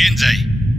現在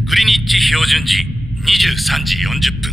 グリニッジ標準時23時40分。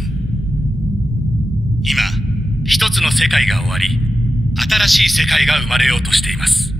今一つの世界が終わり新しい世界が生まれようとしています。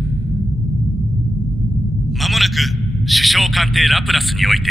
まもなく首相官邸ラプラスにおいて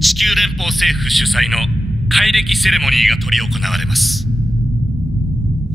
地球連邦政府主催の改暦セレモニーが執り行われます。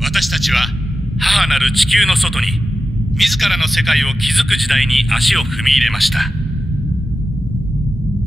私たちは母なる地球の外に自らの世界を築く時代に足を踏み入れました。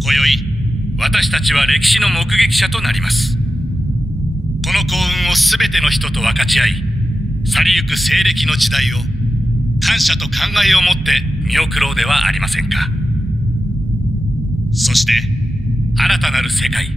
今宵私たちは歴史の目撃者となります。この幸運を全ての人と分かち合い去りゆく西暦の時代を感謝と考えを持って見送ろうではありませんか。そして新たなる世界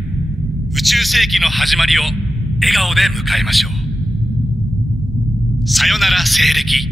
宇宙世紀の始まりを笑顔で迎えましょう。さよなら西暦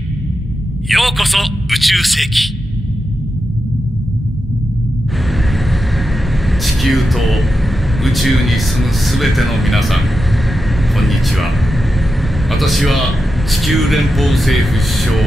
ようこそ宇宙世紀。地球と宇宙に住むすべての皆さんこんにちは。私は地球連邦政府首相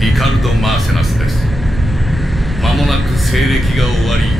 リカルド・マーセナスです。間もなく西暦が終わり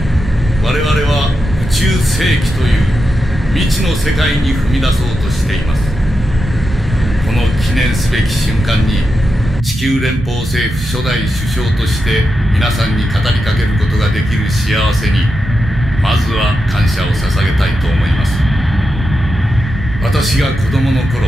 我々は宇宙世紀という未知の世界に踏み出そうとしています。この記念すべき瞬間に地球連邦政府初代首相として皆さんに語りかけることができる幸せにまずは感謝を捧げたいと思います。私が子供の頃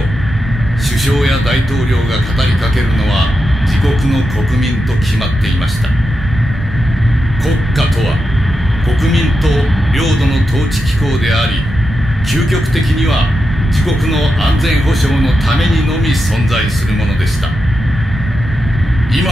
首相や大統領が語りかけるのは自国の国民と決まっていました。国家とは国民と領土の統治機構であり究極的には自国の安全保障のためにのみ存在するものでした。今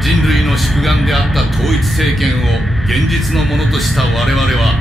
人類の宿願であった統一政権を現実のものとした我々は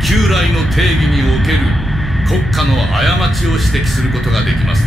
旧来の定義における国家の過ちを指摘することができます。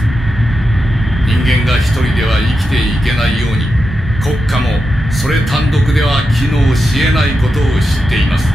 人間が一人では生きていけないように国家もそれ単独では機能しえないことを知っています。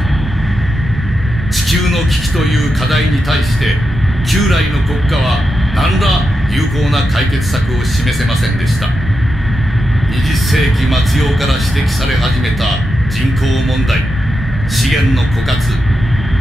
地球の危機という課題に対して旧来の国家は何ら有効な解決策を示せませんでした。20世紀末葉から指摘され始めた人口問題資源の枯渇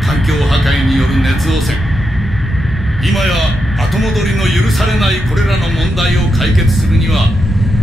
環境破壊による熱汚染。今や後戻りの許されないこれらの問題を解決するには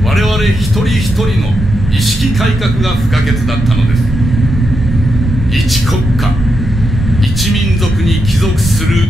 我々一人一人の意識改革が不可欠だったのです。一国家一民族に帰属する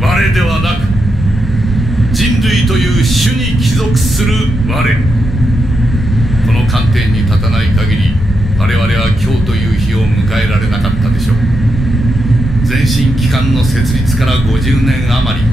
我ではなく人類という種に帰属する我。この観点に立たない限り我々は今日という日を迎えられなかったでしょう。前進機関の設立から50年余り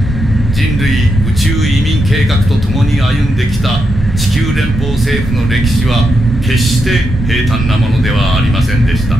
人類宇宙移民計画とともに歩んできた地球連邦政府の歴史は決して平坦なものではありませんでした。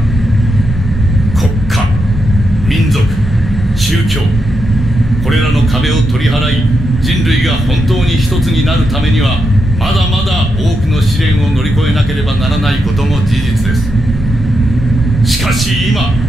国家民族宗教これらの壁を取り払い人類が本当に一つになるためにはまだまだ多くの試練を乗り越えなければならないことも事実です。しかし今我々は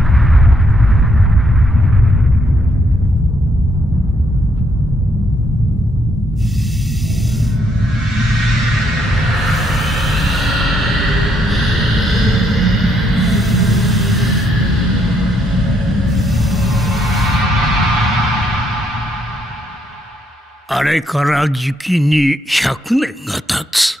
あれから時期に100年が経つ。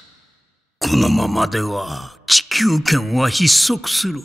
このままでは地球圏は失速する。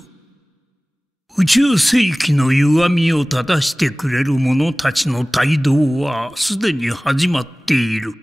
宇宙世紀の歪みを正してくれる者たちの帯同はすでに始まっている。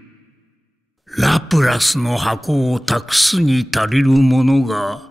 ラプラスの箱を託すに足りる者が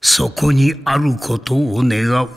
そこにあることを願う。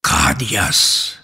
カーディアス、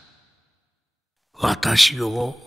私を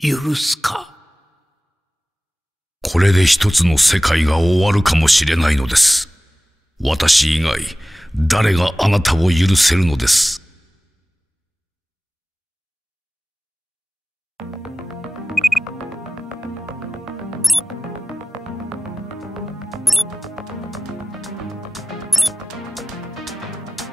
許すか？これで一つの世界が終わるかもしれないのです。私以外、誰があなたを許せるのです？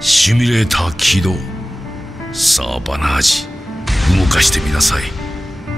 シミュレーター起動。さあバナージ。動かしてみなさい。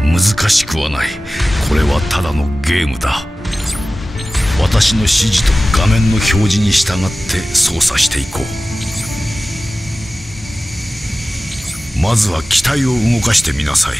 難しくはない。これはただのゲームだ。私の指示と画面の表示に従って操作していこう。まずは機体を動かしてみなさい。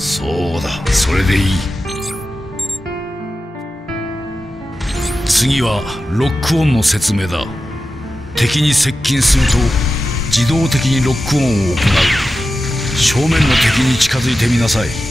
そうだ。それでいい。次はロックオンの説明だ。敵に接近すると自動的にロックオンを行う。正面の敵に近づいてみなさい。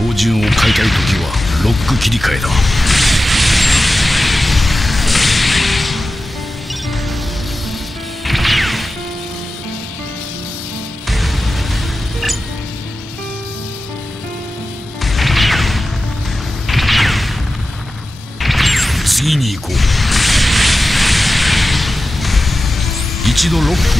照準を変えたい時はロック切り替えだ。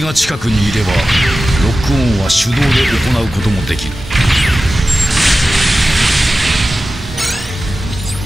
が近くにいればロックオンは手動で行うこともできる。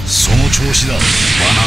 その調子だ。バナ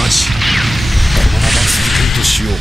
ージこのまま続けるとしよう。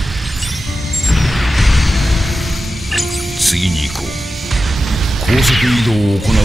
次に行こう。高速移動を行う時はダ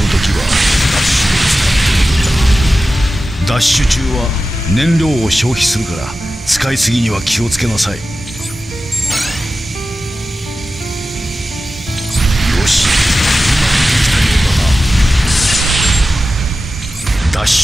ッシュを使っているんだ。ダッシュ中は燃料を消費するから使いすぎには気をつけなさい。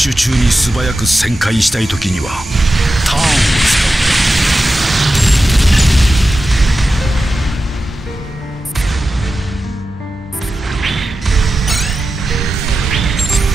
シュ中に素早く旋回したい時にはターンを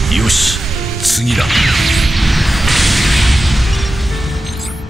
使う。よし次だ。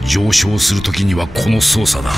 上昇する時にはこの操作だ。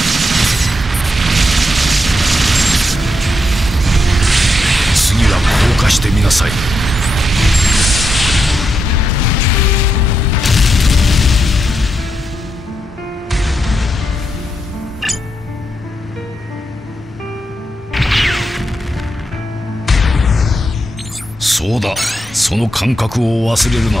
その感覚を忘れるな。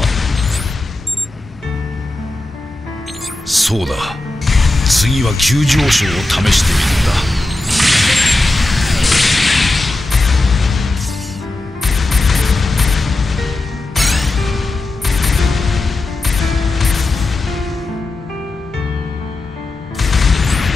そうだ。次は急上昇を試してみるんだ。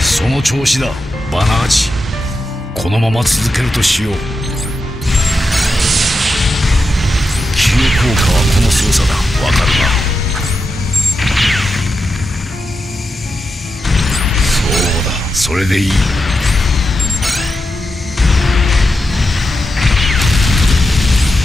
その調子だ。バナージこのまま続けるとしよう。急降下はこの操作だ。わかるな。そうだ。それでいい。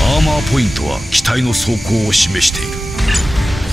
アーマーポイントは機体の走行を示している。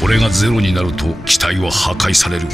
これがゼロになると機体は破壊される。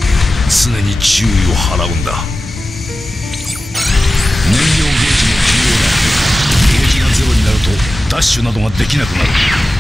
常に注意を払うんだ。燃料ゲージも重要だ。ゲージがゼロになるとダッシュなどができなくなる。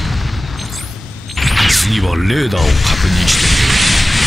次はレーダーを確認してみよう。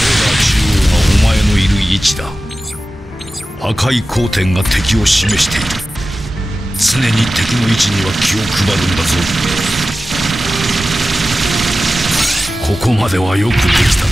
レーダー中央がお前のいる位置だ。赤い光点が敵を示している。常に敵の位置には気を配るんだぞ。ここまではよくできたな。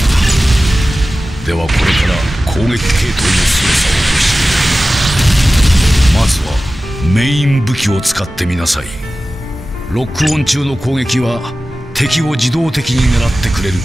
ではこれから攻撃系統の操作を教えるまずはメイン武器を使ってみなさい。ロックオン中の攻撃は敵を自動的に狙ってくれる。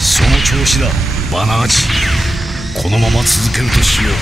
その調子だバナージ。このまま続けるとしよう。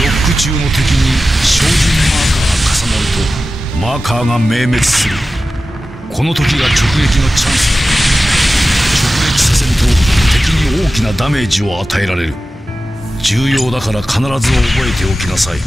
ロック中の敵に照準マーカーが重なるとマーカーが明滅する。この時が直撃のチャンスだ。直撃させると敵に大きなダメージを与えられる。重要だから必ず覚えておきなさい。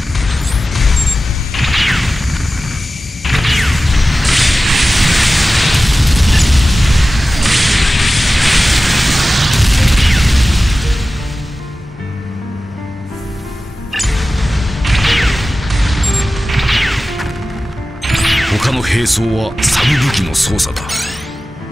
の兵装はサブ武器の操作だ。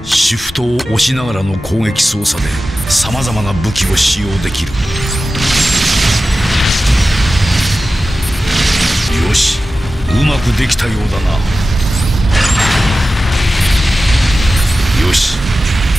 シフトを押しながらの攻撃操作でさまざまな武器を使用できる。よしうまくできたようだな。よし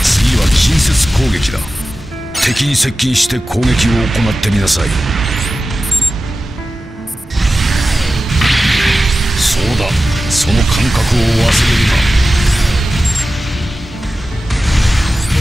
次は近接攻撃だ。敵に接近して攻撃を行ってみなさい。そうだ。その感覚を忘れるな。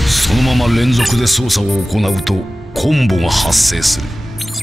そのまま連続で操作を行うとコンボが発生する。その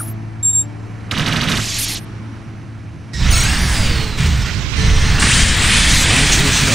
調子だ。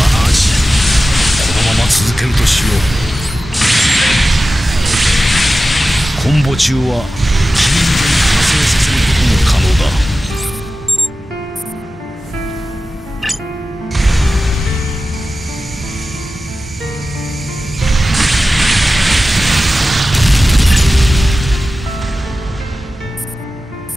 バナージこのまま続けるとしよう。コンボ中は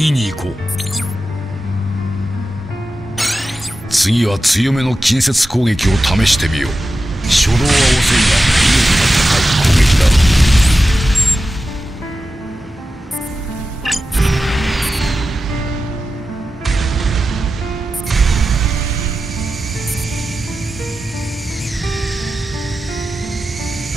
次に行こう。次は強めの近接攻撃を試してみよう。初動は遅いが威力が高い攻撃だ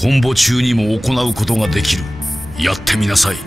コンボ中にも行うことができる。やってみなさい。よ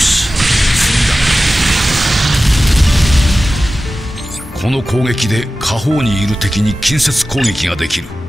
し。この攻撃で下方にいる敵に近接攻撃ができる。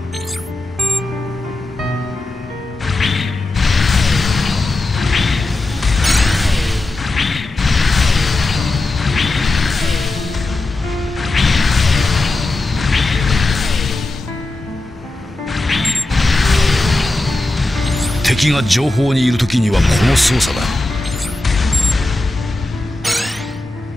敵が情報にいる時にはこの操作だ。そう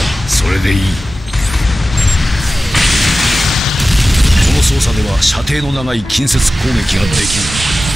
だそれでいい。この操作では射程の長い近接攻撃ができる。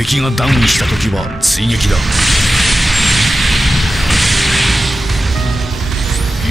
敵がダウンした時は追撃だ。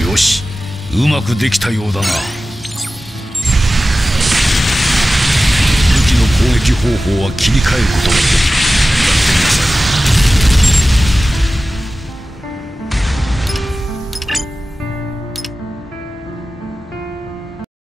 よしうまくできたようだな。武器の攻撃方法は切り替えることができる。